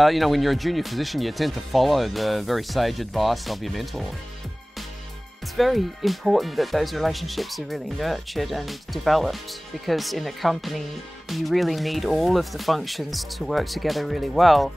Uh, you know, when you're a junior physician, you tend to follow the very sage advice of your mentor. It's very important that those relationships are really nurtured and developed because in a company you really need all of the functions to work together really well.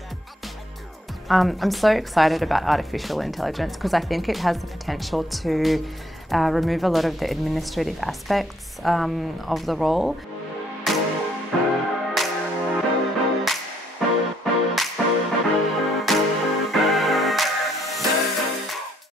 Um, I'm so excited about artificial intelligence because I think it has the potential to uh, remove a lot of the administrative aspects um, of the role.